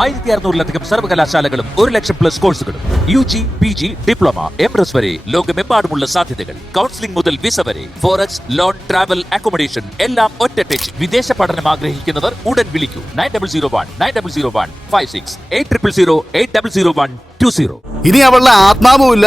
ആയിരത്തി അറുന്നൂറിലധികം സർവകലാശാലകളും ഒരു ലക്ഷം പ്ലസ് കോഴ്സുകളും U G P G diploma M S വരെ ലോകമെമ്പാടുമുള്ള സാധ്യതകൾ. കൗൺസിലിംഗ് മുതൽ വിസ വരെ ഫോറക്സ് ലോൺ ട്രാവൽ അക്കോമഡേഷൻ എല്ലാം ഒറ്റ ടച്ച് വിദേശ പഠനം ആഗ്രഹിക്കുന്നവർ ഉടൻ വിളിക്കൂ. Nine double zero one nine double zero one five six eight triple zero eight double zero one two zero ഇനി അവളുടെ ആത്മാവുമില്ല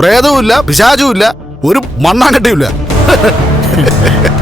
പ്രേതവുമില്ല പിശാചുമില്ല ഒരു മണ്ണാങ്കട്ടിയുമില്ല.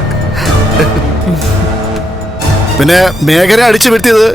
പിന്നെ മേഖല അടിച്ചു വീഴ്ത്തിയത്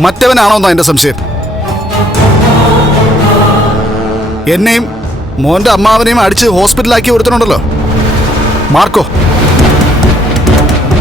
മറ്റവനാണോ എന്നാ എന്റെ സംശയം? എന്നെയും മോന്റെ അമ്മാവനെയും അടിച്ച് ഹോസ്പിറ്റലാക്കി ഒരുത്തനുണ്ടല്ലോ. മാർക്കോ.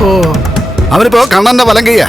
ഓ. അവനിപ്പോ കണ്ണന്റെ വലം കയ്യ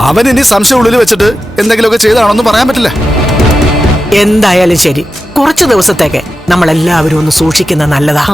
അവൻ ഇനി സംശയം ഉള്ളിൽ വെച്ചിട്ട് എന്തെങ്കിലുമൊക്കെ ചെയ്താണോന്ന് പറയാൻ പറ്റില്ല. എന്തായാലും ശരി. കുറച്ച് ദിവസത്തേക്ക് നമ്മൾ എല്ലാവരും ഒന്ന് സൂക്ഷിക്കുന്ന നല്ലതാ.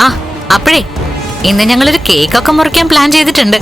ആ. അപ്പോഴേ ഇന്ന് ഞങ്ങളൊരു കേക്കൊക്കെ മുറിക്കാൻ പ്ലാൻ ചെയ്തിട്ടുണ്ട്.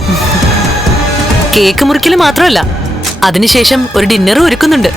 കേക്ക് മുറിക്കൽ മാത്രമല്ല അതിനുശേഷം ഒരു ഡിന്നറും ഒരുക്കുന്നുണ്ട്.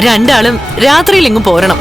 രണ്ടാളും രാത്രിയിൽ ഇങ്ങ് പോരണം.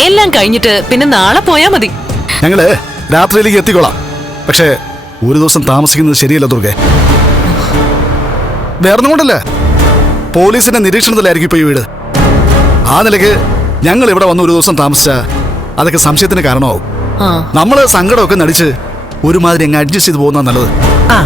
എല്ലാം കഴിഞ്ഞിട്ട് പിന്നെ നാളെ പോയാ മതി. ഞങ്ങൾ രാത്രിയിലേക്ക് എത്തിക്കോളാം. പക്ഷേ ഒരു ദിവസം താമസിക്കുന്നത് ശരിയല്ല ദുർഗെ. വേറൊന്നും കൊണ്ടല്ല പോലീസിന്റെ നിരീക്ഷണത്തിലായിരിക്കും ഇപ്പൊ ഈ വീട്. ആ നിലയ്ക്ക് ഞങ്ങൾ ഇവിടെ വന്ന് ഒരു ദിവസം താമസിച്ച അതൊക്കെ സംശയത്തിന് കാരണമാവും. ആ. നമ്മൾ സങ്കടമൊക്കെ നടിച്ച് ഒരുമാതിരി അങ്ങ് അഡ്ജസ്റ്റ് ചെയ്ത് പോകുന്ന നല്ലത്. ആ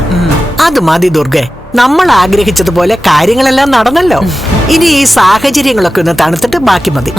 അത് മതി ദുർഗെ. നമ്മൾ ആഗ്രഹിച്ചതുപോലെ കാര്യങ്ങളെല്ലാം നടന്നല്ലോ. ഇനി ഈ സാഹചര്യങ്ങളൊക്കെ ഒന്ന് തണുത്തിട്ട് ബാക്കി മതി.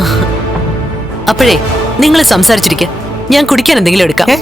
അപ്പോഴേ നിങ്ങൾ സംസാരിച്ചിരിക്കെ. ഞാൻ കുടിക്കാൻ എന്തെങ്കിലും എടുക്കാം. ഏ?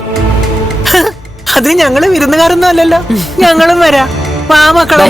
അത് ഞങ്ങൾ വിരുന്നുകാരൊന്നും അല്ലല്ലോ. ഞങ്ങളും വരാം. വാ മക്കളെ.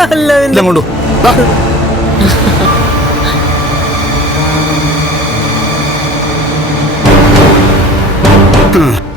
അല്ല പിന്നെ. എല്ലാം കൊണ്ടു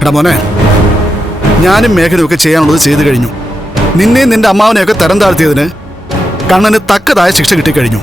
എടാ മോനെ. ഞാനും മേഘനും ഒക്കെ ചെയ്യാനുള്ളത് ചെയ്തു കഴിഞ്ഞു. നിന്നെയും നിന്റെ അമ്മാവനെയൊക്കെ തരം താഴ്ത്തിയതിന് കണ്ണന് തക്കതായ ശിക്ഷ കിട്ടിക്കഴിഞ്ഞു.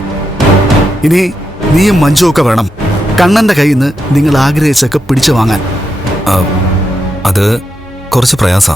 ഇനി നീയും മഞ്ജുവൊക്കെ ഒക്കെ വേണം. കണ്ണന്റെ കയ്യിൽ നിന്ന് നിങ്ങൾ ആഗ്രഹിച്ചൊക്കെ പിടിച്ചു വാങ്ങാൻ. അത് കുറച്ച് പ്രയാസ.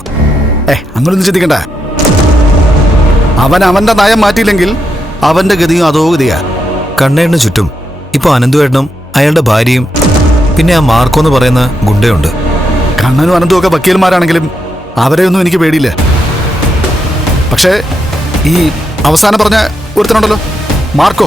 ഏ അങ്ങനൊന്നും ചിന്തിക്കണ്ട. അവൻ അവന്റെ നയം മാറ്റിയില്ലെങ്കിൽ അവന്റെ ഗതിയും അതോ ഗതിയാ കണ്ണേടിന് ചുറ്റും ഇപ്പൊ അനന്തുവേട്ടനും അയാളുടെ ഭാര്യയും പിന്നെ ആ മാർക്കോ എന്ന് പറയുന്ന ഗുണ്ടയുണ്ട്. കണ്ണനും അനന്തു ഒക്കെ വക്കീൽമാരാണെങ്കിലും അവരെയൊന്നും എനിക്ക് പേടിയില്ല. പക്ഷേ ഈ അവസാനം പറഞ്ഞ ഒരുത്തനുണ്ടല്ലോ മാർക്കോ.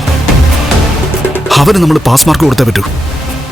അവന് നമ്മൾ പാസ് മാർക്ക് കൊടുത്തേ പറ്റൂ.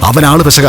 അവനാൾ പെശക.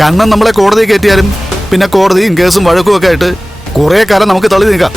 കണ്ണൻ നമ്മളെ കോടതി കയറ്റിയാലും പിന്നെ കോടതിയും കേസും വഴക്കും ഒക്കെ ആയിട്ട് കുറേ കാലം നമുക്ക് തള്ളി നീക്കാം.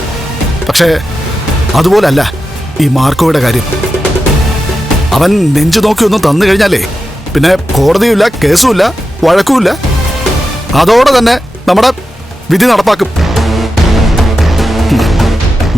പക്ഷേ അതുപോലല്ല ഈ മാർക്കോയുടെ കാര്യം. അവൻ നെഞ്ചു നോക്കി ഒന്ന് തന്നു കഴിഞ്ഞാലേ പിന്നെ കോടതിയുമില്ല കേസുമില്ല വഴക്കുമില്ല. അതോടെ തന്നെ നമ്മുടെ വിധി നടപ്പാക്കും.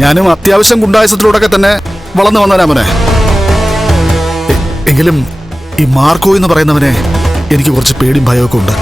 ഞാനും അത്യാവശ്യം ഗുണ്ടായസത്തിലൂടെ തന്നെ വളർന്നു വന്നവനാ മോനെ. എങ്കിലും ഈ മാർക്കോ എന്ന് പറയുന്നവനെ എനിക്ക് കുറച്ച് പേടിയും ഭയമൊക്കെ ഉണ്ട്.